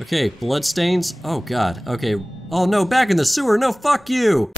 Okay, bloodstains. Oh god. Okay. Oh no, back in the sewer. No, fuck you.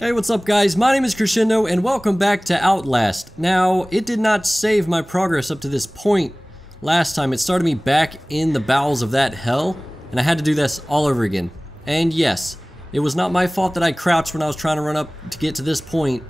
Hey, what's up guys? My name is Krisscendo and welcome back to Outlast. Now, it did not save my progress up to this point last time. It started me back in the bowels of that hell and I had to do this all over again. And yes, it was not my fault that I crouched when I was trying to run up to get to this point.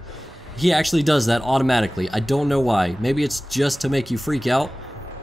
He actually does that automatically. I don't know why. Maybe it's just to make you freak out.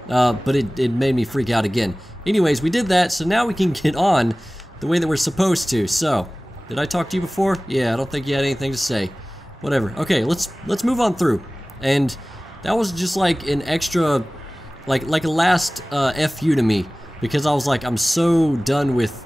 Uh, but it, it made me freak out again. Anyways, we did that, so now we can get on the way that we're supposed to. So, did I talk to you before? Yeah, I don't think you had anything to say. Whatever. Okay, let's let's move on through. And that was just like an extra, like like a last uh, fu to me because I was like, I'm so done with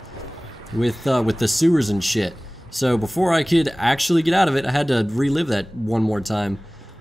with uh, with the sewers and shit. So before I could actually get out of it, I had to relive that one more time.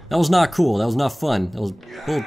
That was not cool. That was not fun. That was bull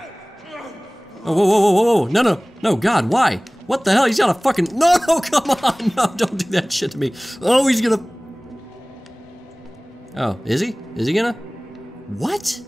Oh, whoa, whoa, whoa, whoa, no, no, no, God, why? What the hell? He's got a fucking, no, no, come on, no, don't do that shit to me. Oh, he's gonna, oh, is he? Is he gonna? What?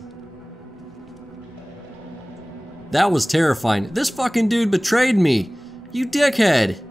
That was terrifying. This fucking dude betrayed me. You dickhead.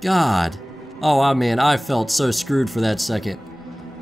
God. Oh, I man, I felt so screwed for that second.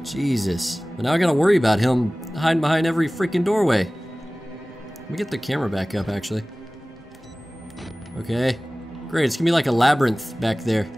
Jesus. But now I gotta worry about him hiding behind every freaking doorway. Let me get the camera back up, actually. Okay. Great, it's gonna be like a labyrinth back there.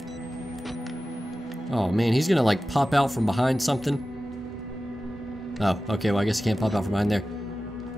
Oh man, he's gonna like pop out from behind something. Oh, okay, well I guess he can't pop out from behind there.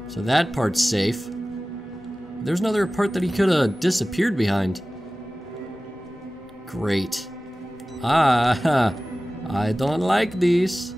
So that part's safe. There's another part that he could have disappeared behind. Great. Ah, I don't like these.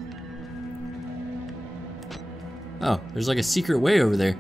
Oh, there's like a secret way over there.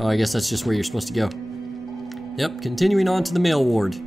Oh, I guess that's just where you're supposed to go. Yep, continuing on to the male ward.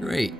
Great.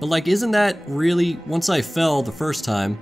But like, isn't that really, once I fell the first time,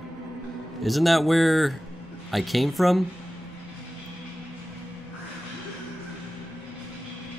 isn't that where I came from?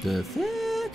The fuck?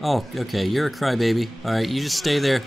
Oh, okay, you're a crybaby. Alright, you just stay there.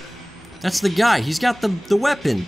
That's the guy, he's got the, the weapon.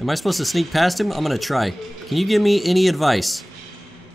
Am I supposed to sneak past him? I'm gonna try. Can you give me any advice?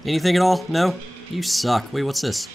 Anything at all? No? You suck. Wait, what's this?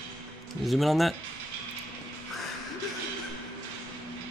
Zoom in on that?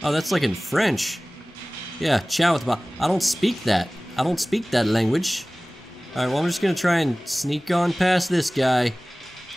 Oh, that's like in French. Yeah, ciao with I don't speak that. I don't speak that language. Alright, well I'm just gonna try and sneak on past this guy.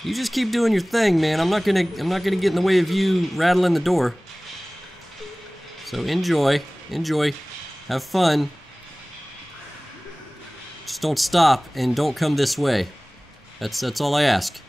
You just keep doing your thing, man. I'm not gonna I'm not gonna get in the way of you rattling the door. So enjoy. Enjoy. Have fun. Just don't stop and don't come this way. That's that's all I ask.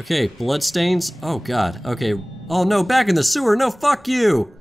Okay, bloodstains. Oh god. Okay. Oh no, back in the sewer. No, fuck you.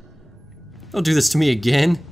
Don't do this to me again.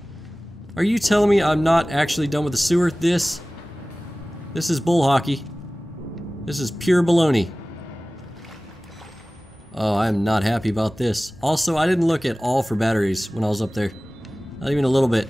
Are you telling me I'm not actually done with the sewer? This This is bull hockey. This is pure baloney. Oh, I'm not happy about this. Also, I didn't look at all for batteries when I was up there. Not even a little bit.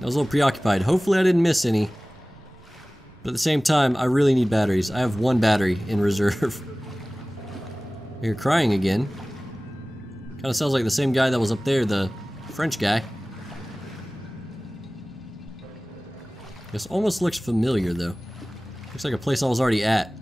I was a little preoccupied. Hopefully I didn't miss any. But at the same time, I really need batteries. I have one battery in reserve. You're crying again. Kind of sounds like the same guy that was up there, the French guy. This almost looks familiar, though. Looks like a place I was already at.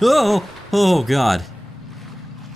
Oh! Oh, God.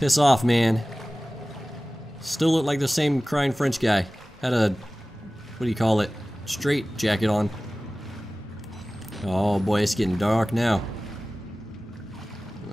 Piss off, man. Still look like the same crying French guy. Had a, what do you call it, straight jacket on. Oh boy, it's getting dark now.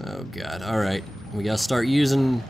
Oh god, alright. We gotta start using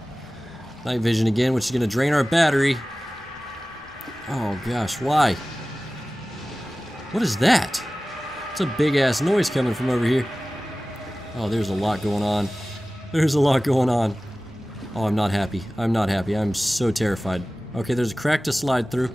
night vision again, which is gonna drain our battery. Oh gosh, why? What is that? It's a big ass noise coming from over here. Oh, there's a lot going on. There's a lot going on. Oh, I'm not happy. I'm not happy. I'm so terrified. Okay, there's a crack to slide through.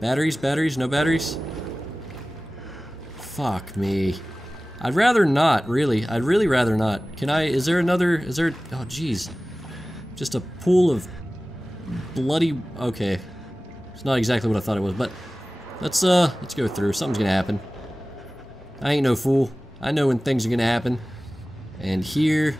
Batteries, batteries, no batteries? Fuck me. I'd rather not, really. I'd really rather not. Can I, is there another, is there, oh jeez. Just a pool of bloody, okay. It's not exactly what I thought it was, but let's, uh, let's go through. Something's gonna happen. I ain't no fool. I know when things are gonna happen. And here,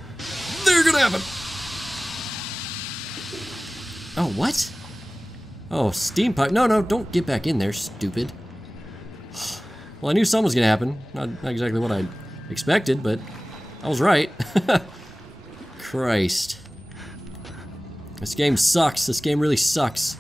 they're gonna happen. Oh, what? Oh, steam pipe. No, no, don't get back in there, stupid. Well, I knew something was going to happen. Not, not exactly what I expected, but I was right. Christ. This game sucks. This game really sucks.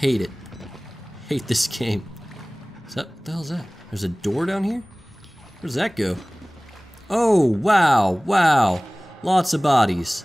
Hate it. Hate this game. Is that, what the hell is that? There's a door down here? Where does that go? Oh, wow, wow. Lots of bodies.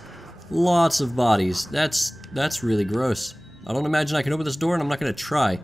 Lots of bodies. That's, that's really gross. I don't imagine I can open this door and I'm not gonna try.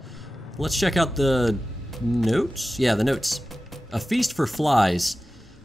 Let's check out the notes? Yeah, the notes. A feast for flies.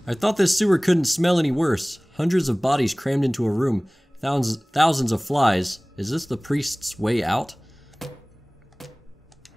I thought this sewer couldn't smell any worse. Hundreds of bodies crammed into a room. Thousands, thousands of flies. Is this the priest's way out? I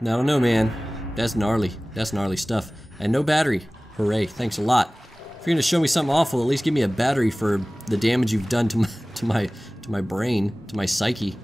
don't know, man. That's gnarly. That's gnarly stuff. And no battery. Hooray. Thanks a lot. If you're gonna show me something awful, at least give me a battery for the damage you've done to my to my to my brain, to my psyche.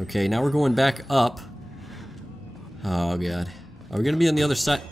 Okay, now we're going back up. Oh god. Are we gonna be on the other side?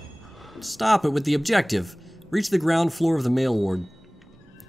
Stop it with the objective. Reach the ground floor of the male ward.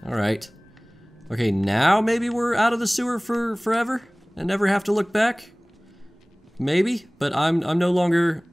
Alright. Okay, now maybe we're out of the sewer for forever and never have to look back? Maybe, but I'm I'm no longer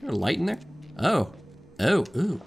is there a light in there? Oh. Oh, ooh.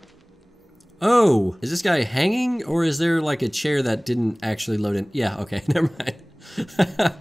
Oh, is this guy hanging or is there like a chair that didn't actually load in? Yeah, okay, never mind.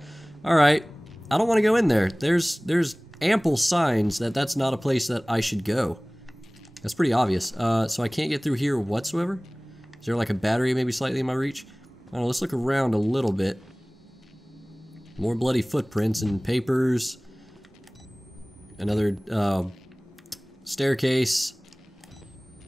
All right. I don't want to go in there. There's there's ample signs that that's not a place that I should go. That's pretty obvious. Uh, so I can't get through here whatsoever? Is there like a battery maybe slightly in my reach? I don't know, let's look around a little bit. More bloody footprints and papers. Another uh, staircase.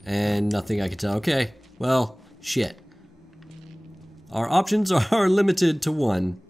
And nothing I can tell. Okay, well, shit. Our options are limited to one.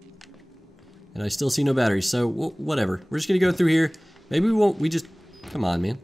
And I still see no batteries, so whatever. We're just gonna go through here. Maybe we won't, we just, come on, man.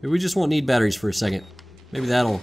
Maybe we just won't need batteries for a second. Maybe that'll,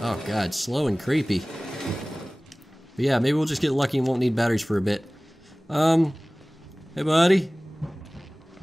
oh god, slow and creepy. But yeah, maybe we'll just get lucky and won't need batteries for a bit. Um, hey buddy.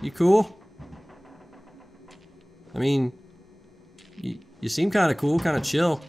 You cool? I mean, you, you seem kind of cool, kind of chill.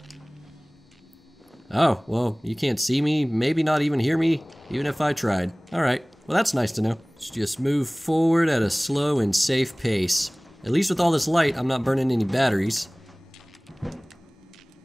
Oh, well, you can't see me, maybe not even hear me, even if I tried. Alright, well that's nice to know. Let's just move forward at a slow and safe pace. At least with all this light, I'm not burning any batteries.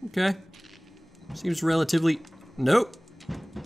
Okay. Seems relatively... Nope.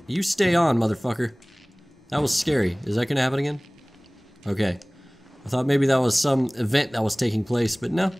You stay on, motherfucker. That was scary. Is that gonna happen again? Okay. I thought maybe that was some event that was taking place, but no.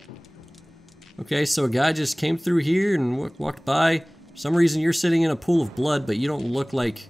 Okay, so a guy just came through here and walked by. For some reason you're sitting in a pool of blood, but you don't look like...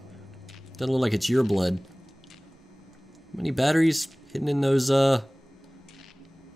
Doesn't look like it's your blood. How Many batteries hidden in those, uh...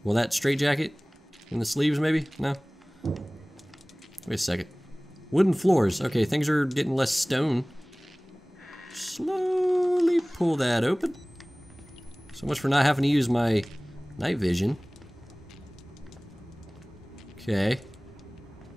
Well, that straight jacket? In the sleeves, maybe? No? Wait a second. Wooden floors. Okay, things are getting less stone. Slowly pull that open. So much for not having to use my night vision. Okay.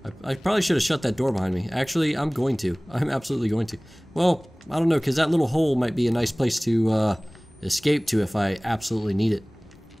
I, I probably should have shut that door behind me. Actually, I'm going to. I'm absolutely going to. Well, I don't know, because that little hole might be a nice place to uh, escape to if I absolutely need it.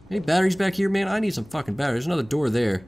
Any batteries back here, man? I need some fucking batteries. There's another door there.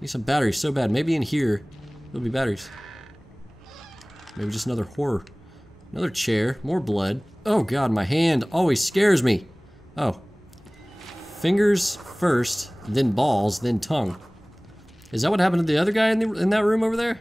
Need some batteries so bad. Maybe in here there'll be batteries. Maybe just another horror. Another chair. More blood. Oh god, my hand always scares me. Oh. Fingers first, then balls, then tongue. Is that what happened to the other guy in, the, in that room over there?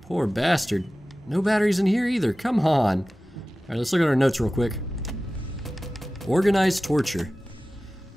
Poor bastard. No batteries in here either. Come on. Alright, let's look at our notes real quick. Organized torture.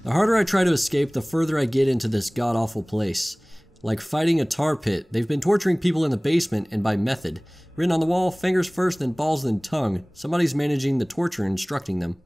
The harder I try to escape, the further I get into this god-awful place. Like fighting a tar pit, they've been torturing people in the basement and by method. Written on the wall, fingers first, then balls, then tongue. Somebody's managing the torture and instructing them.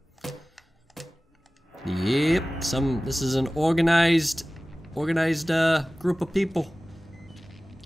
Yep, some. This is an organized, organized uh, group of people.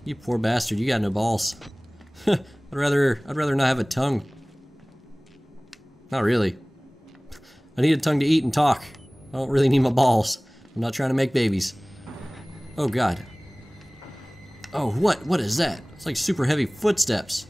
You poor bastard, you got no balls. I'd rather, I'd rather not have a tongue. Not really. I need a tongue to eat and talk. I don't really need my balls. I'm not trying to make babies. Oh god. Oh, what? What is that? It's like super heavy footsteps.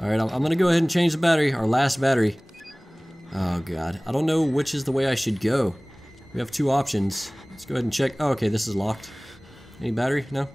Alright, I'm, I'm gonna go ahead and change the battery, our last battery. Oh god. I don't know which is the way I should go. We have two options. Let's go ahead and check. Oh, okay, this is locked. Any battery? No?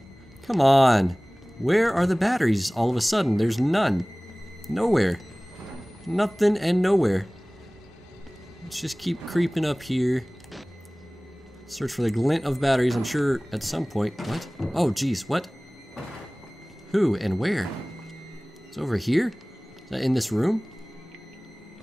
Come on. Where are the batteries all of a sudden? There's none. Nowhere. Nothing and nowhere. Let's just keep creeping up here. Search for the glint of batteries. I'm sure at some point... What? Oh, geez. What? Who and where? It's over here? Is that in this room?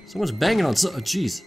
Someone's banging on so- oh, jeez.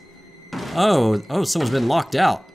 Oh, oh, someone's been locked out.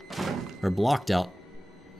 Or blocked out.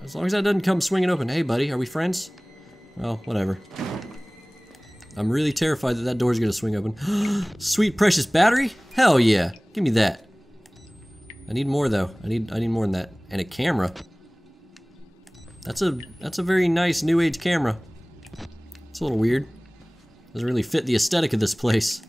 As long as that doesn't come swinging open. Hey, buddy, are we friends? Well, whatever. I'm really terrified that that door's gonna swing open. Sweet precious battery? Hell yeah. Give me that. I need more though. I need I need more than that. And a camera. That's a that's a very nice new age camera. It's a little weird. Doesn't really fit the aesthetic of this place.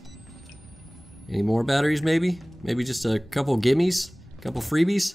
Any more batteries maybe? Maybe just a couple gimmies? A couple freebies?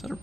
Is that a...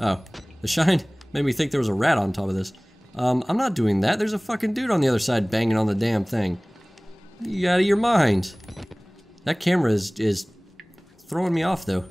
Oh. The shine made me think there was a rat on top of this. Um, I'm not doing that. There's a fucking dude on the other side banging on the damn thing. You out of your mind. That camera is, is throwing me off though.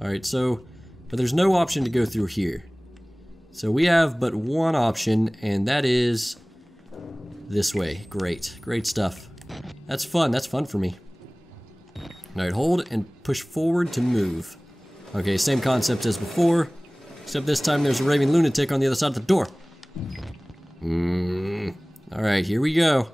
Alright, so, but there's no option to go through here. So we have but one option, and that is this way. Great, great stuff. That's fun, that's fun for me. Alright, hold and push forward to move. Okay, same concept as before, except this time there's a raving lunatic on the other side of the door. Mm. Alright, here we go.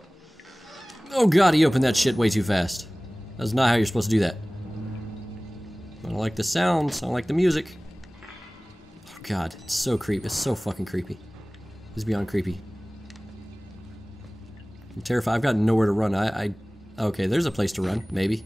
Oh god, he opened that shit way too fast. That's not how you're supposed to do that. I don't like the sounds, I don't like the music. Oh god, it's so creepy. It's so fucking creepy. It's beyond creepy. I'm terrified. I've got nowhere to run. I, I... Okay, there's a place to run, maybe.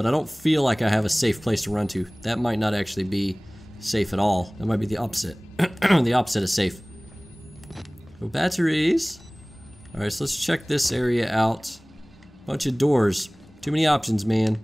But I don't feel like I have a safe place to run to. That might not actually be safe at all. That might be the opposite. the opposite is safe. No batteries. Alright, so let's check this area out. Bunch of doors. Too many options, man.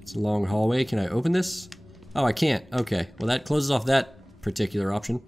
It's a long hallway. Can I open this? Oh, I can't. Okay. Well, that closes off that particular option.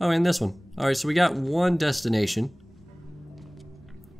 Oh, and this one. Alright, so we got one destination.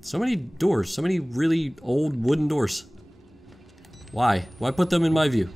So many doors. So many really old wooden doors. Why? Why put them in my view?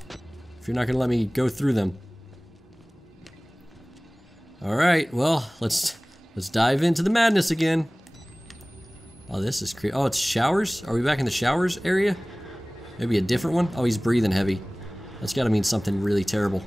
If you're not to let me go through them. Alright, well, let's let's dive into the madness again. Oh, this is crazy. Oh, it's showers? Are we back in the showers area? Maybe a different one? Oh, he's breathing heavy. That's gotta mean something really terrible.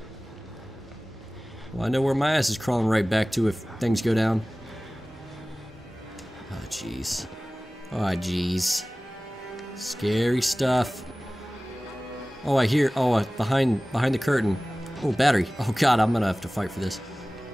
Well, I know where my ass is crawling right back to if things go down. Oh, jeez. Oh, jeez. Scary stuff. Oh, I hear. Oh, uh, behind behind the curtain. Oh, battery. Oh, God, I'm gonna have to fight for this.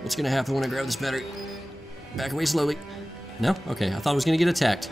What's gonna happen when I grab this battery? Back away slowly. No? Okay, I thought I was gonna get attacked.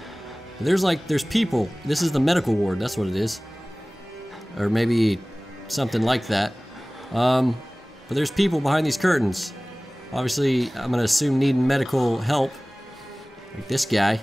There's like, there's people. This is the medical ward, that's what it is. Or maybe something like that. Um, but there's people behind these curtains. Obviously, I'm gonna assume needing medical help. Like this guy.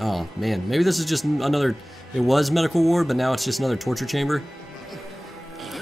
Oh, man. Maybe this is just another... It was medical ward, but now it's just another torture chamber.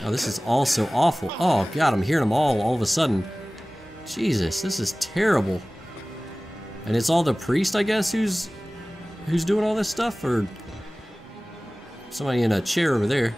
Oh, this is all so awful. Oh, God, I'm hearing them all all of a sudden. Jesus, this is terrible. And it's all the priest, I guess, who's who's doing all this stuff, or somebody in a chair over there.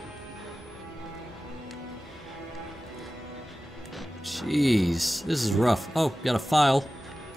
Jeez, this is rough. Oh, got a file.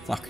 Fuck.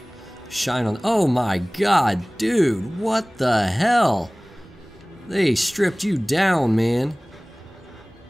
Shine on. Oh my god, dude, what the hell? They stripped you down, man.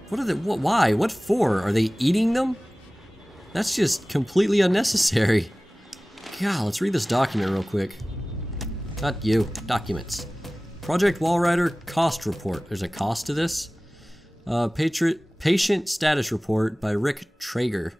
What are they? What? Why? What for? Are they eating them? That's just completely unnecessary. God, let's read this document real quick. Not you, documents. Project Walrider cost report. There's a cost to this. Uh, patient status report by Rick Trager.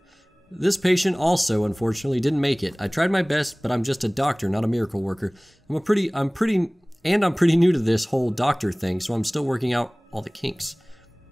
This patient also, unfortunately, didn't make it. I tried my best, but I'm just a doctor, not a miracle worker. I'm a pretty, I'm pretty, and I'm pretty new to this whole doctor thing, so I'm still working out all the kinks.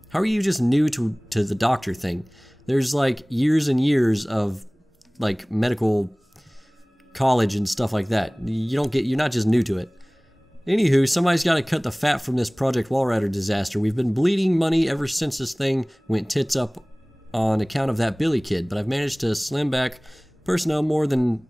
How are you just new to, to the doctor thing? there's like years and years of like medical college and stuff like that. You don't get, you're not just new to it. Anywho, somebody's got to cut the fat from this Project Walrider disaster. We've been bleeding money ever since this thing went tits up on account of that Billy kid, but I've managed to slim back personnel more than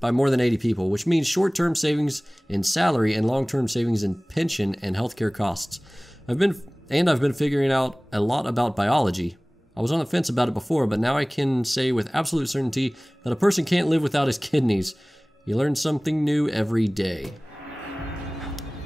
by more than 80 people, which means short-term savings in salary and long-term savings in pension and healthcare costs. I've been and I've been figuring out a lot about biology. I was on the fence about it before, but now I can say with absolute certainty that a person can't live without his kidneys. You learn something new every day.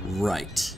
Right.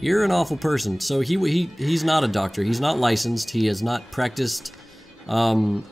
You're an awful person. So he, he he's not a doctor. He's not licensed. He has not practiced um,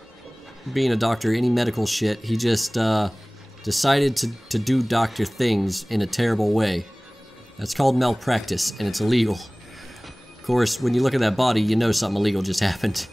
being a doctor, any medical shit. He just uh, decided to, to do doctor things in a terrible way. That's called malpractice, and it's illegal. Of course, when you look at that body, you know something illegal just happened.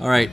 Alright.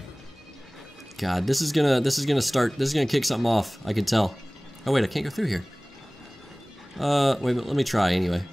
God, this is gonna this is gonna start this is gonna kick something off, I can tell. Oh wait, I can't go through here. Uh wait a minute, let me try anyway.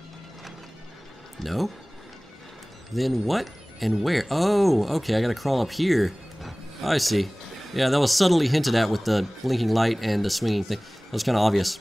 No? Then what and where? Oh, okay, I gotta crawl up here. I see. Yeah, that was subtly hinted at with the blinking light and the swinging thing. That was kind of obvious.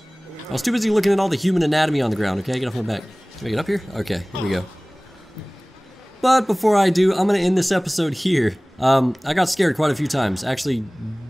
I was too busy looking at all the human anatomy on the ground, okay? Get off my back. Can I get up here? Okay, here we go. But before I do, I'm going to end this episode here. Um, I got scared quite a few times. Actually,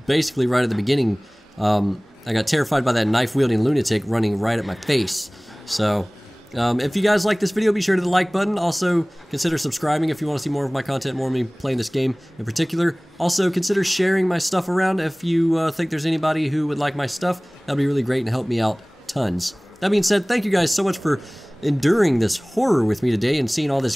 basically right at the beginning, um, I got terrified by that knife-wielding lunatic running right at my face. So, um, if you guys like this video, be sure to the like button. Also, consider subscribing if you want to see more of my content, more of me playing this game in particular. Also, consider sharing my stuff around if you uh, think there's anybody who would like my stuff. That'd be really great and help me out tons. That being said, thank you guys so much for enduring this horror with me today and seeing all this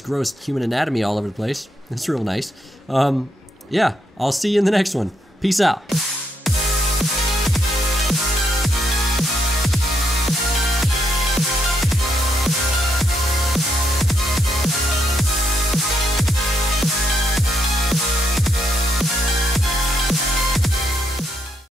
gross human anatomy all over the place. It's real nice. Um, yeah, I'll see you in the next one. Peace out.